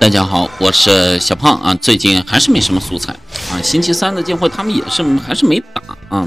大家好，我是小胖啊。最近还是没什么素材啊。星期三的进货他们也是还是没打啊，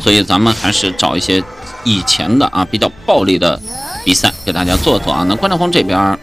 所以咱们还是找一些以前的啊比较暴力的比赛给大家做做啊。那观战方这边，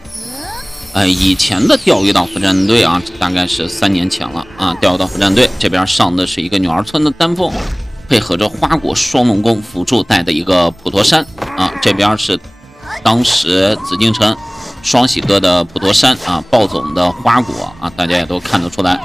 呃，以前的钓鱼岛副战队啊，大概是三年前了啊。钓鱼岛副战队这边上的是一个女儿村的丹凤，配合着花果双龙宫辅助带的一个普陀山啊。这边是当时紫禁城。双喜哥的普陀山啊，暴总的花果啊，大家也都看得出来。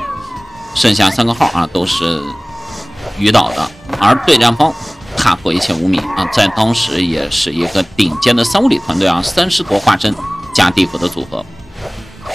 剩下三个号啊，都是鱼岛的。而对战方踏破一千五米啊，在当时也是一个顶尖的三五里团队啊，三狮驼化身加地府的组合。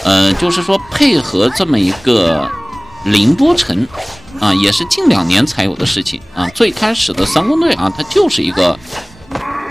呃，就是说配合这么一个凌波城啊，也是近两年才有的事情啊。最开始的三公队啊，它就是一个。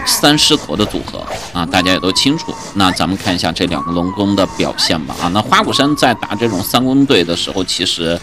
三狮驼的组合啊，大家也都清楚。那咱们看一下这两个龙宫的表现吧。啊，那花果山在打这种三公队的时候，其实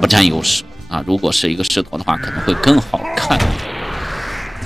不占优势啊。如果是一个狮驼的话，可能会更好看。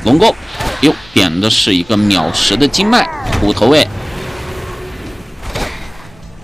龙宫，哟，点的是一个秒十的经脉，虎头位，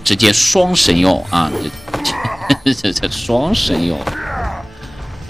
直接双神佑啊，这 这这双神佑。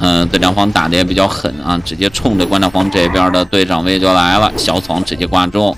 嗯，对战方打的也比较狠啊，直接冲着观战方这边的队长位就来了，小闯直接挂中，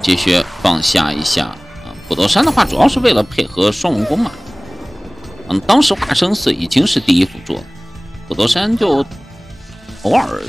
继续放下一下啊。普陀山的话，主要是为了配合双龙宫嘛。嗯，当时化生寺已经是第一辅助，普陀山就偶尔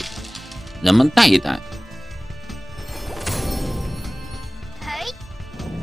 人们带一带。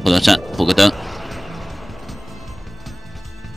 普陀山补个灯，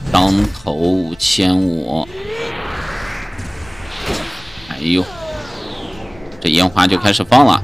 当头五千五。哎呦，这烟花就开始放了。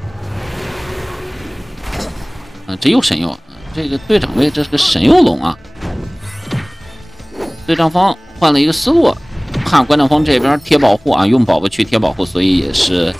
啊，这又神佑，这个队长位这是个神佑龙啊。对战方换了一个思路，怕观战方这边贴保护啊，用宝宝去贴保护，所以也是。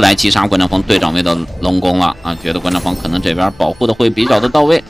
来击杀观战方队长位的龙宫了啊！觉得观战方可能这边保护的会比较的到位。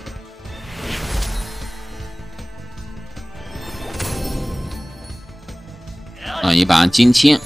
啊，一把金青，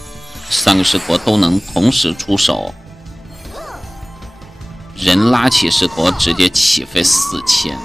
三个石驼都能同时出手，人拉起石驼直接起飞四千。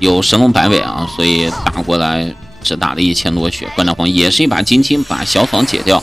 有神龙摆尾啊，所以打过来只打了一千多血。关战皇也是一把金青把小爽解掉。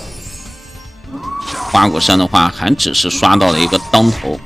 花果山的话还只是刷到了一个当头，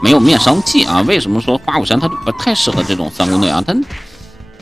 没有面伤技啊。为什么说花果山它不太适合这种三公队啊？它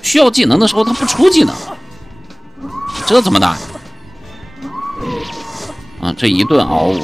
需要技能的时候它不出技能，这怎么打？啊，这一顿嗷呜！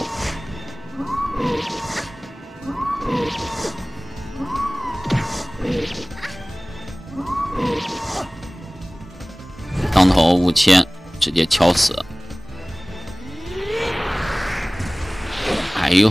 枪头五千，直接敲死！哎呦，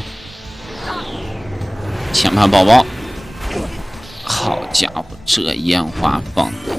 前排宝宝，好家伙，这烟花放的！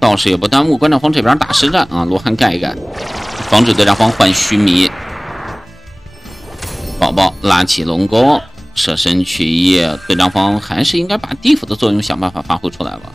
倒是也不耽误观战方这边打实战啊！罗汉盖一盖，防止对战方换须弥。宝宝拉起龙宫，舍身取义，对战方还是应该把地府的作用想办法发挥出来吧。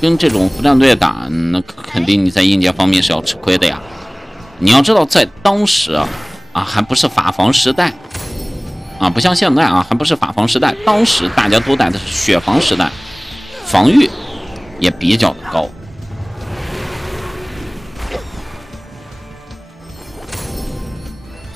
跟这种副战队打，那肯定你在硬件方面是要吃亏的呀。你要知道，在当时啊，啊还不是法防时代啊，不像现在啊，还不是法防时代，当时大家都带的是血防时代，防御。也比较的高，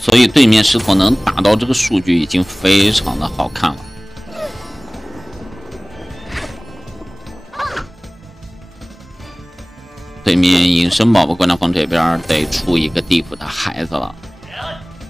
所以对面是否能打到这个数据已经非常的好看了。对面隐身宝宝观察方这边得出一个地府的孩子了，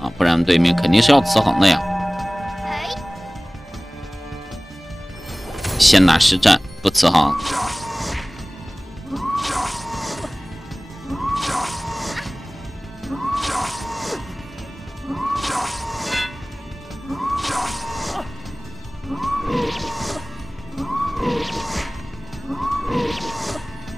啊，不然对面肯定是要慈航的呀。先打实战不慈航。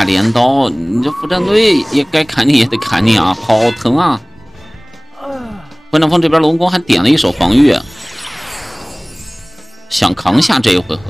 大镰刀，你这副战队也该砍你也得砍你啊，好疼啊！关长风这边龙宫还点了一手防御，想扛下这一回合。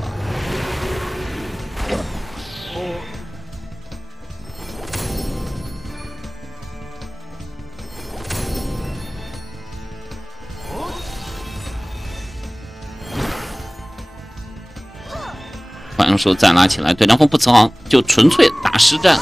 反应时候再拉起来，对战风不慈航，就纯粹打实战。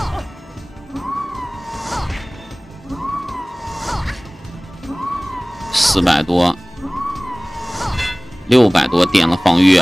四百多，六百多，点了防御，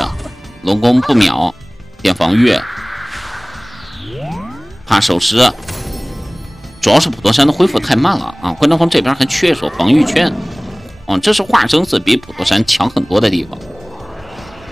龙宫不秒，点防御，怕守尸，主要是普陀山的恢复太慢了啊！关张峰这边还缺一手防御圈，嗯，这是化生寺比普陀山强很多的地方，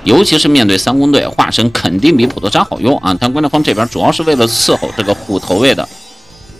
尤其是面对三公队，化身肯定比普陀山好用啊！但关张峰这边主要是为了伺候这个虎头位的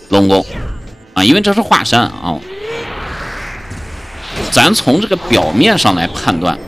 龙宫啊，因为这是华山啊。咱从这个表面上来判断，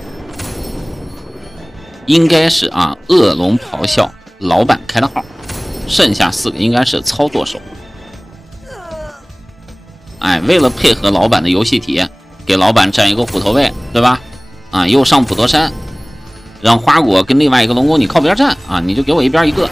应该是啊，恶龙咆哮老板开的号，剩下四个应该是操作手。哎，为了配合老板的游戏体验，给老板占一个虎头位，对吧？啊，又上普陀山，让花果跟另外一个龙宫你靠边站啊，你就给我一边一个。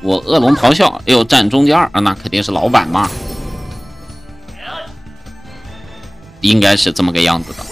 我恶龙咆哮又站中间啊，那肯定是老板嘛。应该是这么个样子的，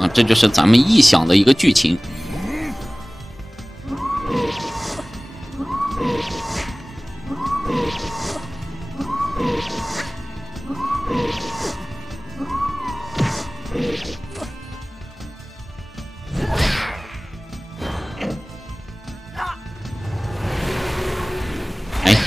啊，这就是咱们臆想的一个剧情。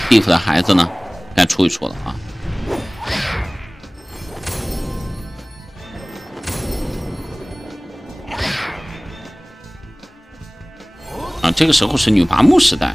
地府的孩子呢？该出一出了啊！啊，这个时候是女拔木时代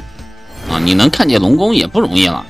啊，你能看见龙宫也不容易了。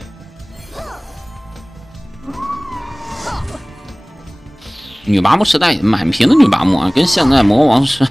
女拔木时代满屏的女拔木啊，跟现在魔王是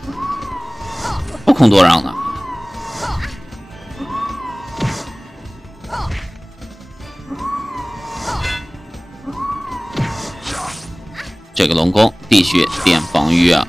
不空多让的。这个龙宫必须点防御啊！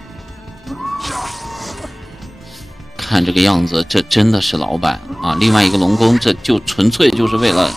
看这个样子，这真的是老板啊！另外一个龙宫，这就纯粹就是为了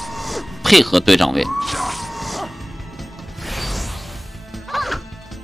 配合队长位。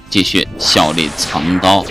继续效力藏刀，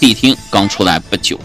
谛听刚出来不久。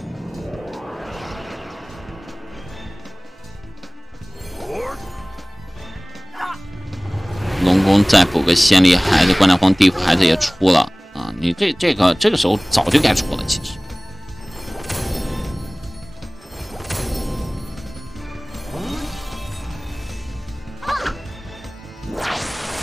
宫再补个先例孩子，关良荒地孩子也出了啊！你这这个这个时候早就该出了，其实。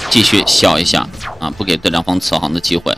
继续笑一下啊！不给队长方慈航的机会，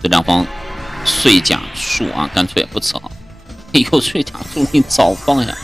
队长方碎甲术啊，干脆不慈航。哎呦，碎甲术你早放下！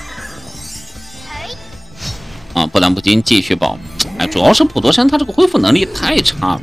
啊，不然不禁继续保。哎，主要是普陀山他这个恢复能力太差了，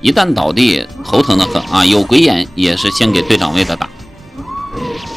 一旦倒地头疼的很啊！有鬼眼也是先给队长位的打，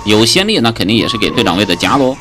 有先例那肯定也是给队长位的加喽。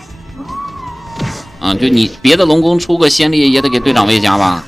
啊，就你别的龙宫出个先例也得给队长位加吧？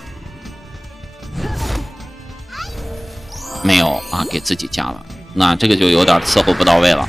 没有啊，给自己加了，那这个就有点伺候不到位了。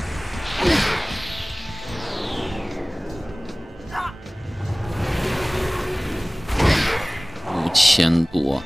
千多，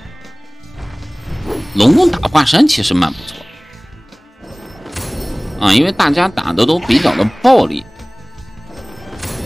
龙宫打华山其实蛮不错啊，因为大家打的都比较的暴力，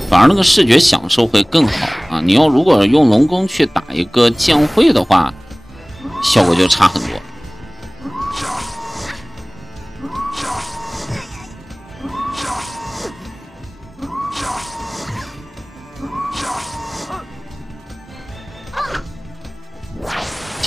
反而那个视觉享受会更好啊。你要如果用龙宫去打一个剑会的话，效果就差很多。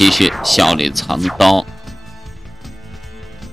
继续笑里藏刀，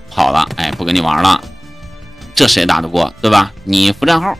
跑了，哎，不跟你玩了，这谁打得过，对吧？你扶战号，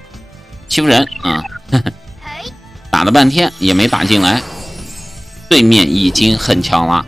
欺负人啊！打了半天也没打进来，对面已经很强了。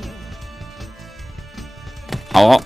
好，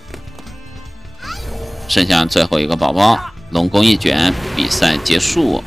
剩下最后一个宝宝，龙宫一卷，比赛结束。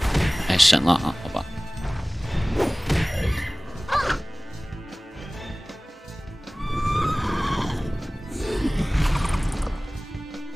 哎，神了啊！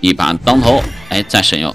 一把当头，哎，再神哟，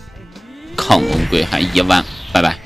亢龙归海一万，拜拜。